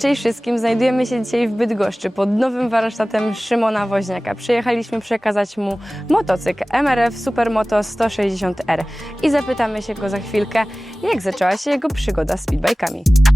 Cześć wszystkim, znajdujemy się dzisiaj w Bydgoszczy pod nowym warsztatem Szymona Woźniaka. Przyjechaliśmy przekazać mu motocykl MRF Supermoto 160R i zapytamy się go za chwilkę, jak zaczęła się jego przygoda z speedbike'ami.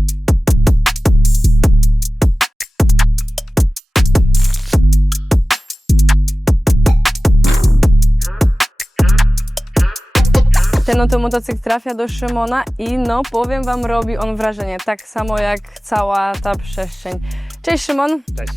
Ten oto motocykl trafia do Szymona i no powiem Wam, robi on wrażenie, tak samo jak cała ta przestrzeń. Cześć Szymon, Cześć.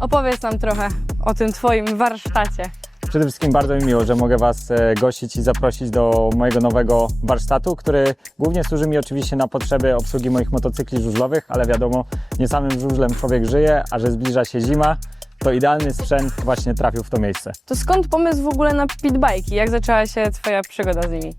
opowiedz nam trochę o tym Twoim warsztacie. Przede wszystkim bardzo mi miło, że mogę Was e, gościć i zaprosić do mojego nowego warsztatu, który głównie służy mi oczywiście na potrzeby obsługi moich motocykli żużlowych, ale wiadomo, nie samym żużlem człowiek żyje, a że zbliża się zima, to idealny sprzęt właśnie trafił w to miejsce. To skąd pomysł w ogóle na pitbajki? Jak zaczęła się Twoja przygoda z nimi?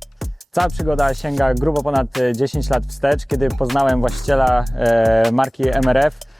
Cała przygoda sięga grubo ponad e, 10 lat wstecz, kiedy poznałem właściciela e, marki MRF e,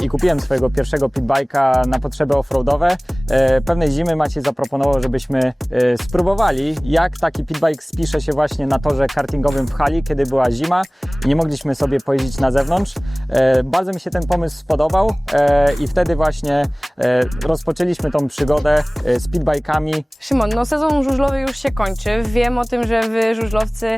i kupiłem swojego pierwszego pitbajka na potrzeby offroadowe. E, pewnej zimy Maciej zaproponował, żebyśmy e, spróbowali, jak taki pitbike spisze się właśnie na torze kartingowym w hali, kiedy była zima i nie mogliśmy sobie pojeździć na zewnątrz. E, bardzo mi się ten pomysł spodobał e, i wtedy właśnie e, rozpoczęliśmy tą przygodę e, z pitbajkami Szymon, no sezon żużlowy już się kończy. Wiem o tym, że Wy żużlowcy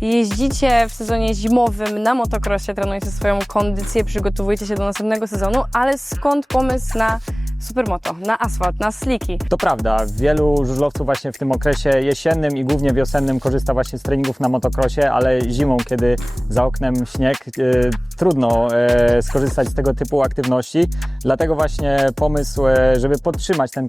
jeździcie w sezonie zimowym na motocrossie, trenujecie swoją kondycję, przygotowujecie się do następnego sezonu, ale skąd pomysł na supermoto, na asfalt, na sliki? To prawda, wielu żużlowców właśnie w tym okresie jesiennym i głównie wiosennym korzysta właśnie z treningów na motocrossie, ale zimą, kiedy za oknem śnieg, e, trudno e, skorzystać z tego typu aktywności. Dlatego właśnie pomysł, e, żeby podtrzymać ten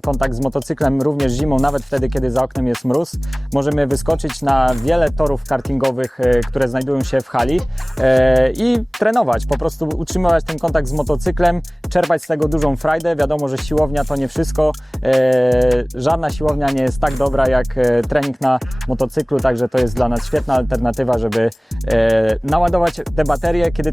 kontakt z motocyklem również zimą, nawet wtedy, kiedy za oknem jest mróz, możemy wyskoczyć na wiele torów kartingowych, e, które znajdują się w hali e, i trenować, po prostu utrzymywać ten kontakt z motocyklem, czerpać z tego dużą frajdę. Wiadomo, że siłownia to nie wszystko. E, żadna siłownia nie jest tak dobra jak e, trening na motocyklu, także to jest dla nas świetna alternatywa, żeby e, naładować te baterie, kiedy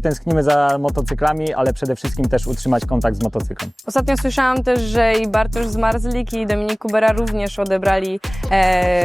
tęsknimy za motocyklami, ale przede wszystkim też utrzymać kontakt z motocyklem. Ostatnio słyszałam też, że i Bartosz Zmarzlik i Dominik Kubera również odebrali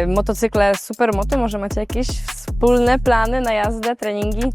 motocykle Supermoto. Może macie jakieś wspólne plany na jazdę, treningi?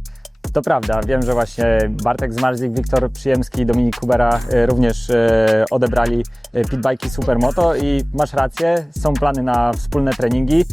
To prawda, wiem, że właśnie Bartek Zmarzik, Wiktor Przyjemski Dominik Kubera e, również e, odebrali e, pitbajki Supermoto i masz rację, są plany na wspólne treningi.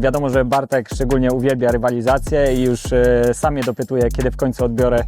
Wiadomo, że Bartek szczególnie uwielbia rywalizację i już sam mnie dopytuje, kiedy w końcu odbiorę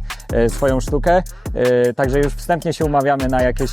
swoją sztukę. Także już wstępnie się umawiamy na jakieś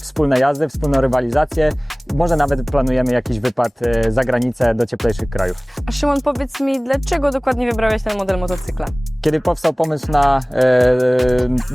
wspólne jazdy, wspólną rywalizację. Może nawet planujemy jakiś wypad za granicę do cieplejszych krajów. A Szymon, powiedz mi, dlaczego dokładnie wybrałeś ten model motocykla? Kiedy powstał pomysł na e,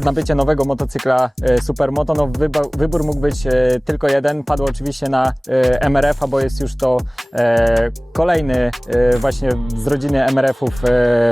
nabycie nowego motocykla e, Supermoto, no wyba- wybór mógł być e, tylko jeden. Padł oczywiście na e, MRF-a, bo jest już to e, kolejny e, właśnie z rodziny MRF-ów e,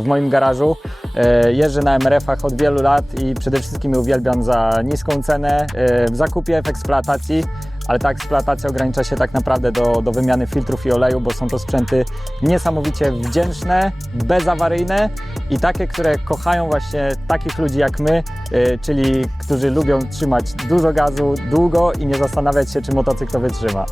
w moim garażu. E, jeżdżę na MRF-ach od wielu lat i przede wszystkim je uwielbiam za niską cenę e, w zakupie, w eksploatacji. Ale ta eksploatacja ogranicza się tak naprawdę do, do wymiany filtrów i oleju, bo są to sprzęty niesamowicie wdzięczne, bezawaryjne i takie, które kochają właśnie takich ludzi jak my, y, czyli którzy lubią trzymać dużo gazu długo i nie zastanawiać się, czy motocykl to wytrzyma.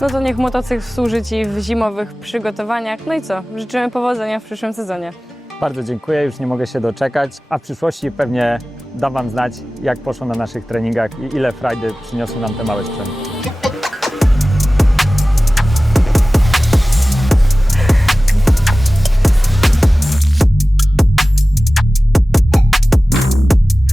No to niech motocykl służy Ci w zimowych przygotowaniach. No i co? Życzymy powodzenia w przyszłym sezonie. Bardzo dziękuję, już nie mogę się doczekać, a w przyszłości pewnie dam Wam znać, jak poszło na naszych treningach i ile frajdy przyniosły nam te małe sprzęty.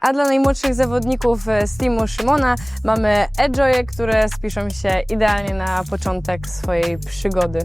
A dla najmłodszych zawodników e, z teamu Szymona mamy Edge'oje, które spiszą się idealnie na początek swojej przygody.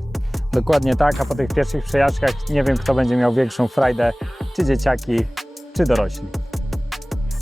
Dokładnie tak, a po tych pierwszych przejażdżkach nie wiem, kto będzie miał większą frajdę, czy dzieciaki, czy dorośli.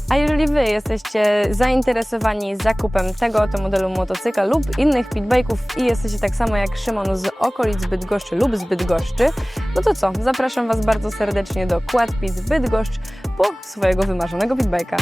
A jeżeli Wy jesteście zainteresowani zakupem tego oto modelu motocykla lub innych pitbike'ów i jesteście tak samo jak Szymon z okolic Bydgoszczy lub z Bydgoszczy, no to co? Zapraszam Was bardzo serdecznie do Quad Pit Bydgoszcz po swojego wymarzonego pitbike'a.